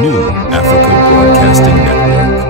New Africa Broadcasting Network.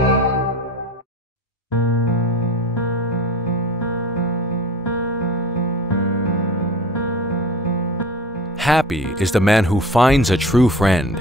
Happy is the man who finds a true friend,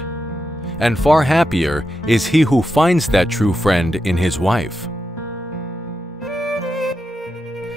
and far happier is he who finds that true friend in his wife.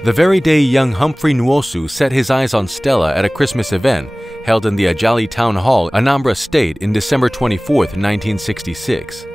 The very day young Humphrey Nwosu set his eyes on Stella at a Christmas event held in the Ajali Town Hall, Anambra State in December 24, 1966,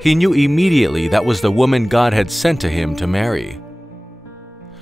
he knew immediately that was the woman God had sent to him to marry.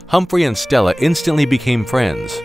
Humphrey and Stella instantly became friends.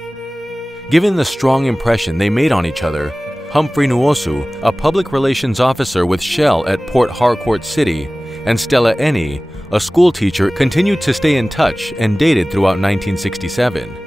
Given the strong impression they made on each other, Humphrey Nwosu, a public relations officer with Shell at Port Harcourt City, and Stella Eni, a schoolteacher, continued to stay in touch and dated throughout 1967.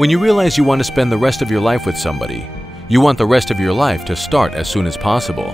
When you realize you want to spend the rest of your life with somebody, you want the rest of your life to start as soon as possible.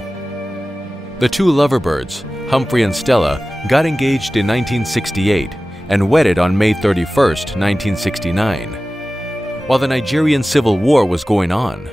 The two loverbirds, Humphrey and Stella, got engaged in 1968 and wedded on May 31, 1969 while the Nigerian Civil War was going on.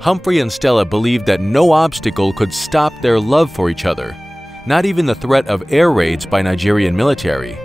Humphrey and Stella believed that no obstacle could stop their love for each other, not even the threat of air raids by Nigerian military.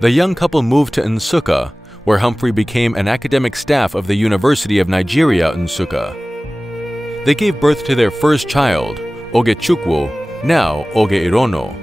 The young couple moved to Nsukka, where Humphrey became an academic staff of the University of Nigeria, Nsukka. They gave birth to their first child, Ogechukwu, now Oge Irono.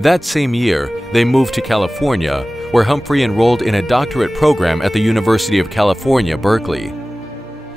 That same year, they moved to California, where Humphrey enrolled in a doctorate program at the University of California, Berkeley.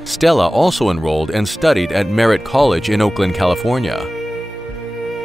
Stella also enrolled and studied at Merritt College in Oakland, California.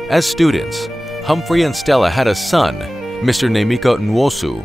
As students, Humphrey and Stella had a son, Mr. Nnaemeka Nwosu.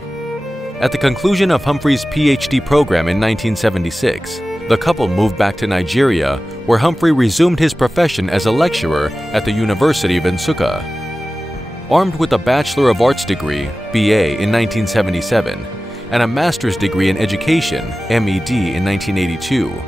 At the conclusion of Humphrey's PhD program in 1976, the couple moved back to Nigeria, where Humphrey resumed his profession as a lecturer at the University of Nsukka. Armed with a Bachelor of Arts degree, BA, in 1977, and a Master's degree in Education, MED, in 1982,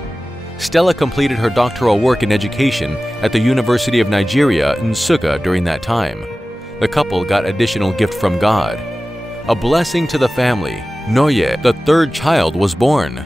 Stella completed her doctoral work in education at the University of Nigeria, Nsukka, during that time. The couple got additional gift from God. A blessing to the family, Noye, the third child, was born.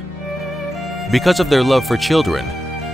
Because of their love for children,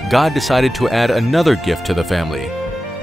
God decided to add another gift to the family,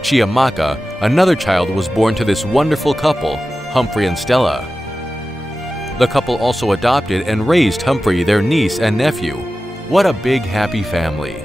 Chiamaka, another child was born to this wonderful couple, Humphrey and Stella. The couple also adopted and raised Humphrey, their niece and nephew. What a big happy family.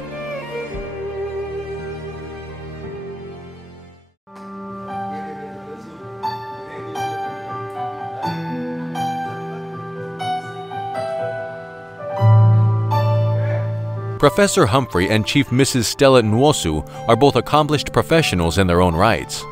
Professor Humphrey and Chief Mrs. Stella Nwosu are both accomplished professionals in their own rights.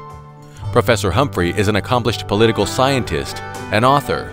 Professor Humphrey is an accomplished political scientist and author.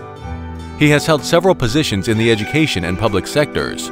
He has held several positions in the education and public sectors.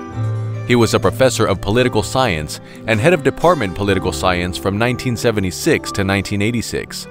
He was a professor of political science and head of Department Political Science from 1976 to 1986,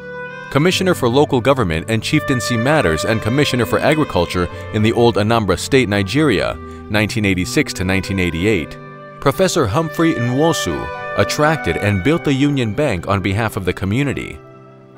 Commissioner for Local Government and Chieftaincy Matters and Commissioner for Agriculture in the old Anambra State, Nigeria, 1986 to 1988. Professor Humphrey Nwosu attracted and built the Union Bank on behalf of the community.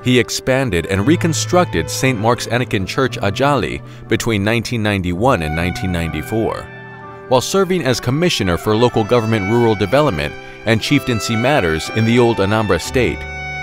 He expanded and reconstructed St. Mark's Anglican Church Ajali between 1991 and 1994. While serving as Commissioner for Local Government Rural Development and Chieftaincy Matters in the old Anambra State,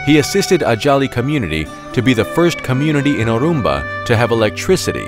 he assisted Ajali community to be the first community in Orumba to have electricity.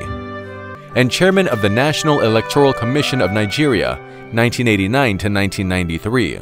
And chairman of the National Electoral Commission of Nigeria 1989 to 1993,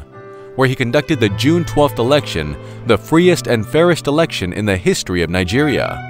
where he conducted the June 12th election, the freest and fairest election in the history of Nigeria.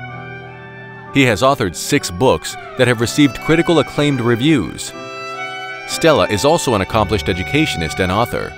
He has authored six books that have received critical acclaimed reviews. Stella is also an accomplished educationist and author.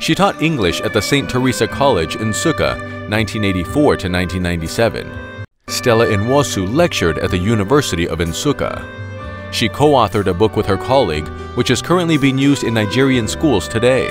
She taught English at the St. Teresa College in Nsukka, 1984 to 1997. Stella Nwosu lectured at the University of Nsukka. She co-authored a book with her colleague, which is currently being used in Nigerian schools today.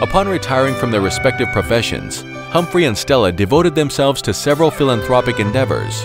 Upon retiring from their respective professions, Humphrey and Stella devoted themselves to several philanthropic endeavors.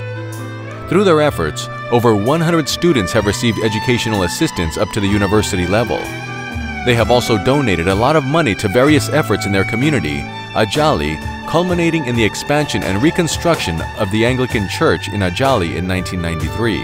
Through their efforts, over 100 students have received educational assistance up to the university level. They have also donated a lot of money to various efforts in their community, Ajali, culminating in the expansion and reconstruction of the Anglican Church in Ajali in 1993.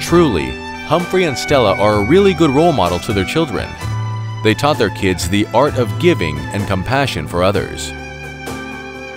Truly, Humphrey and Stella are a really good role model to their children. They taught their kids the art of giving and compassion for others.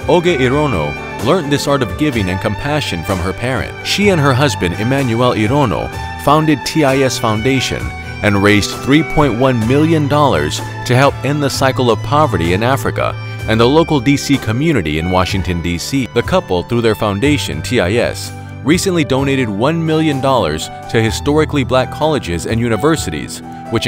Oge Irono learned this art of giving and compassion from her parent. She and her husband, Emmanuel Irono, founded TIS Foundation and raised $3.1 million to help end the cycle of poverty in Africa and the local DC community in Washington, D.C. The couple, through their foundation, TIS, recently donated $1 million to historically black colleges and universities, which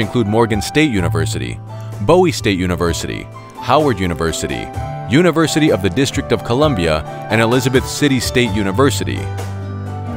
include Morgan State University, Bowie State University, Howard University, University of the District of Columbia, and Elizabeth City State University.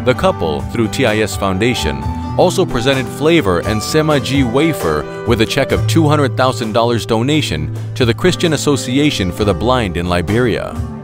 The couple, through TIS Foundation, also presented Flavor and Sema G Wafer with a check of $200,000 donation to the Christian Association for the Blind in Liberia.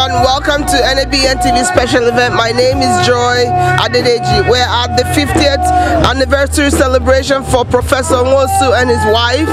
Everyone. Welcome to NABN TV special event. My name is Joy Adedeji. We're at the 50th anniversary celebration for Professor Nwosu and his wife.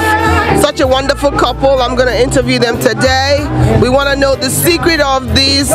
Such a wonderful couple. I'm going to interview them today. We want to know the secret of this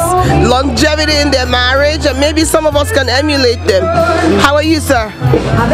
longevity in their marriage and maybe some of us can emulate them. How are you, sir?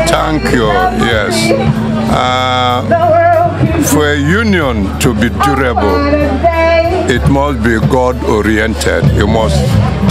Thank you. Yes. Uh, for a union to be durable, it must be God oriented. You must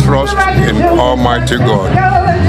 trust in Almighty God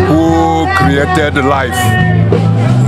who created life.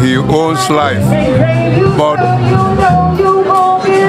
He owns life. But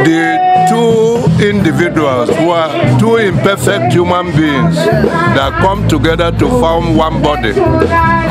the two individuals who are two imperfect human beings that come together to form one body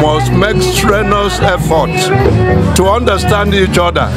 must make strenuous efforts to understand each other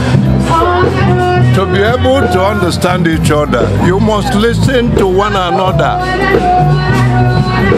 to be able to understand each other, you must listen to one another.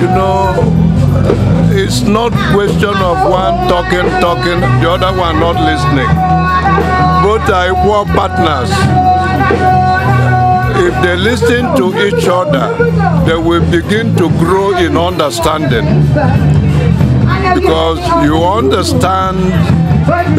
You know, it's not question of one talking, talking, the other one not listening. Both are equal partners. If they listen to each other, they will begin to grow in understanding. Because you understand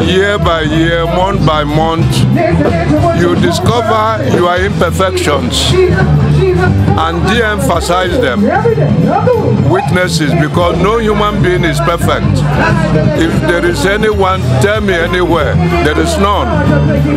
year by year, month by month, you discover your imperfections and de-emphasize them. Weaknesses, because no human being is perfect. If there is anyone, tell me anywhere, there is none.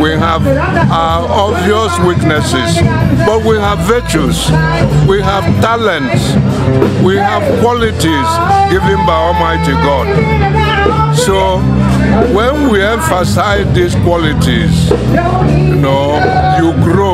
We have our obvious weaknesses, but we have virtues, we have talents, we have qualities given by Almighty God. So when we emphasize these qualities, you know, you grow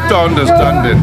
greater understanding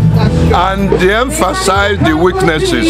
and they emphasize the weaknesses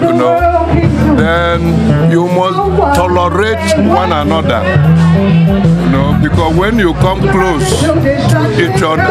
you know, then you must tolerate one another. You know, because when you come close to each other,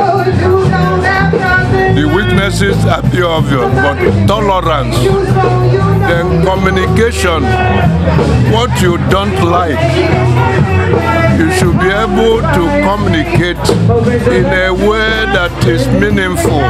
the weaknesses appear obvious, but tolerance, then communication, what you don't like, you should be able to communicate in a way that is meaningful,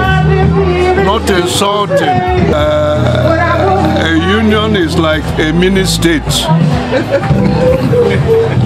not insulting. Uh, a union is like a mini state.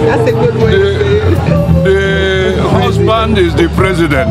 That's a good way the, the husband is the president.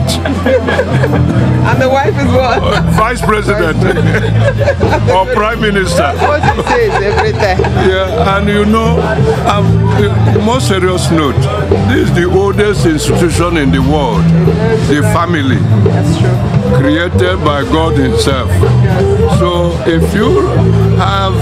and the wife is what? Vice president. or prime minister. What he says every time. Yeah, and you know, um, more serious note, this is the oldest institution in the world, the family. That's true. Created by God himself. So if you have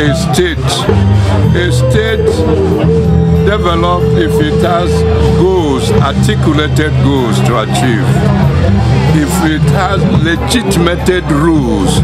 a state, a state developed if it has goals, articulated goals to achieve. If it has legitimated rules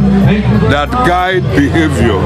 that guide behavior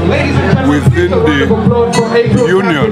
within the union.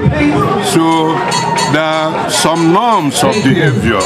So there are some norms of behavior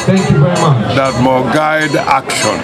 that will guide action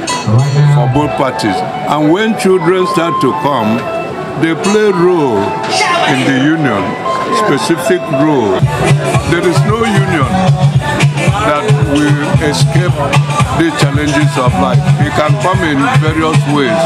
for both parties. And when children start to come, they play a role in the union, specific role. There is no union that will escape the challenges of life. It can come in various ways.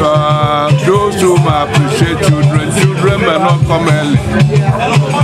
uh, those who may appreciate children, children may not come early.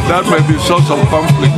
That may be source of conflict.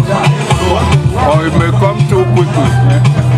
Or it may come too quickly.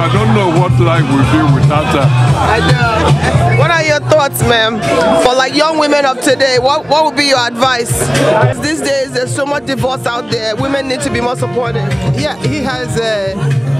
I, don't know what life will be without that. I know. What are your thoughts, ma'am? For like young women of today, what, what would be your advice? These days, there's so much divorce out there. Women need to be more supportive. Yeah, he has uh,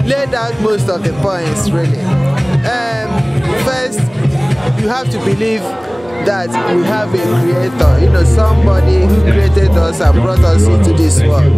laid out most of the points, really. Um, first, you have to believe that we have a creator, you know, somebody who created us and brought us into this world.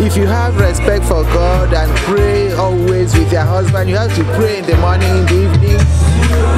If you have respect for God and pray always with your husband, you have to pray in the morning, in the evening,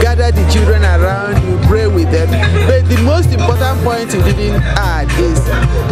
gather the children around you, pray with them. But the most important point you didn't add is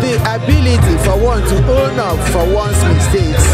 the ability for one to own up for one's mistakes.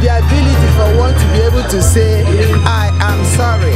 The ability for one to be able to say, I am sorry.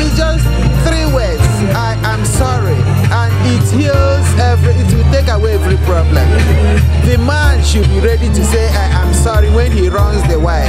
It's just three words, I am sorry. And it heals every, it will take away every problem. The man should be ready to say, I am sorry when he runs the wife.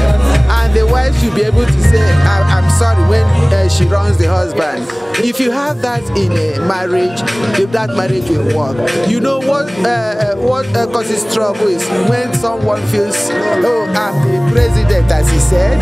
And the wife should be able to say, I am sorry when uh, she runs the husband. If you have that in a marriage, if that marriage will work. You know what uh, what uh, causes trouble is when someone feels, oh, I'm the president, as he said,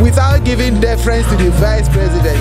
without giving deference to the vice president.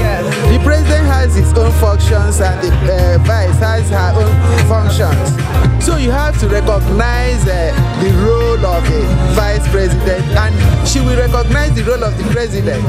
The president has his own functions and the uh, vice has her own functions. So you have to recognize uh, the role of the vice president and she will recognize the role of the president.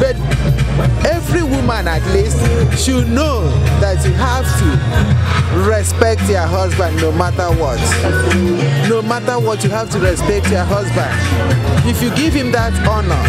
But every woman at least should know that you have to respect your husband no matter what. No matter what, you have to respect your husband. If you give him that honor,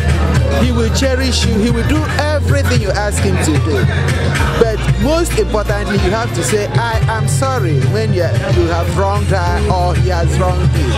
he will cherish you, he will do everything you ask him to do. But most importantly, you have to say, I am sorry when you, you have wronged her or he has wronged you.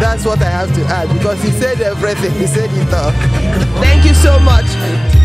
That's what I have to add because he said everything, he said it all. Thank you so much.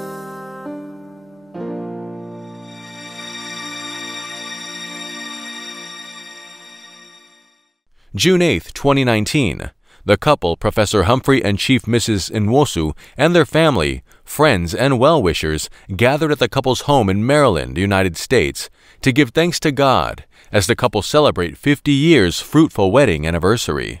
June 8, 2019. The couple, Professor Humphrey and Chief Mrs. Nwosu, and their family, friends, and well wishers gathered at the couple's home in Maryland, United States, to give thanks to God as the couple celebrate 50 years' fruitful wedding anniversary.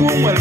Ego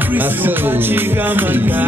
Kristi for Chigamanda.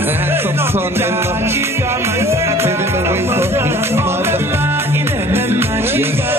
I had some son in law paving the for his mother. Yes,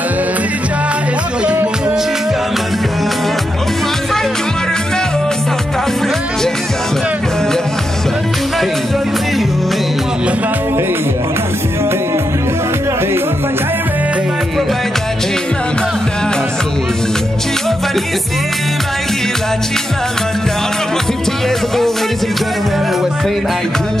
50 years ago, ladies and gentlemen, we were saying I do. And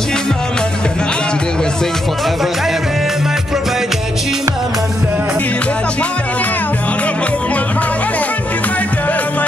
Today we're saying forever and ever.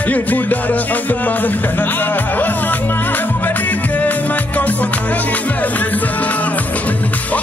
Beautiful daughter of the mother.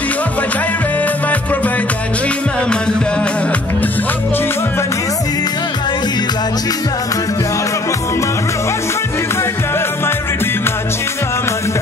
Jehovah Jireh, my provider, Chimamanda. Jehovah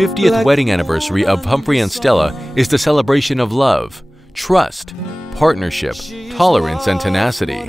50th wedding anniversary of Humphrey and Stella is the celebration of love, trust, partnership, tolerance, and tenacity.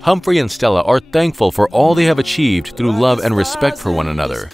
Humphrey and Stella are thankful for all they have achieved through love and respect for one another.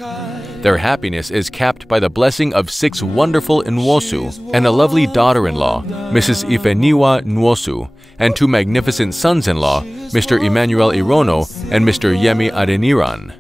Their happiness is capped by the blessing of six wonderful Nwosu and a lovely daughter-in-law, Mrs. Ifeniwa Nwosu, and two magnificent sons-in-law, Mr. Emmanuel Irono and Mr. Yemi Adeniran.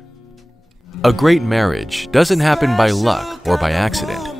A great marriage doesn't happen by luck or by accident.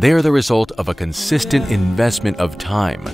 They are the result of a consistent investment of time,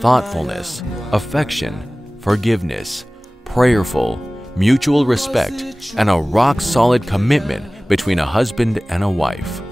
thoughtfulness, affection, forgiveness, prayerful, mutual respect, and a rock solid commitment between a husband and a wife.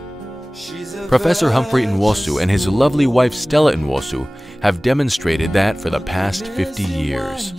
Professor Humphrey Nwosu and his lovely wife Stella Nwosu have demonstrated that for the past 50 years.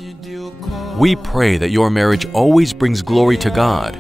We pray that your marriage always brings glory to God,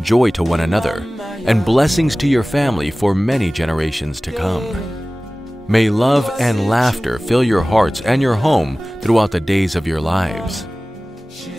joy to one another, and blessings to your family for many generations to come. May love and laughter fill your hearts and your home throughout the days of your lives.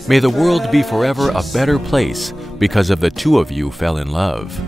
May the world be forever a better place because of the two of you fell in love.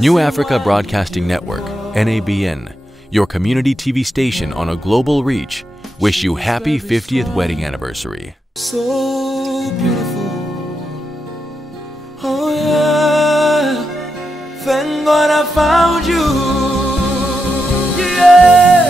New Africa Broadcasting Network, NABN, your community TV station on a global reach, wish you happy 50th wedding anniversary. so. Oh yeah, thank God I found you. Yeah,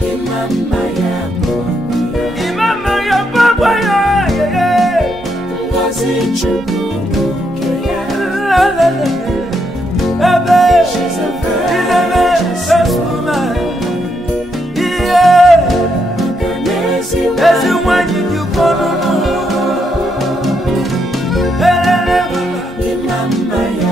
Imama ya Imama ya Baba ya yeah. Ngozi chukwu La la la. Ebe, she's a woman. Yeah.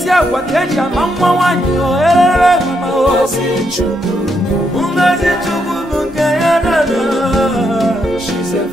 Ezi agwa ka eji ama nwa nwanyị. Elele mama o. Ngozi Chukwu bụ nke ya na She's a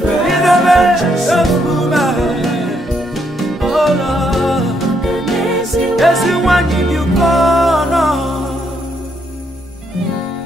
best woman. Oh Lord. Ezi nwanyị dị ụkọ n'ụlọ.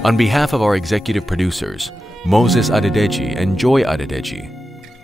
On behalf of our executive producers, Moses Adedeji and Joy Adedeji,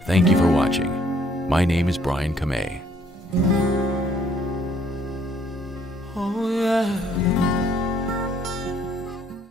thank you for watching. My name is Brian Kamei. Yeah.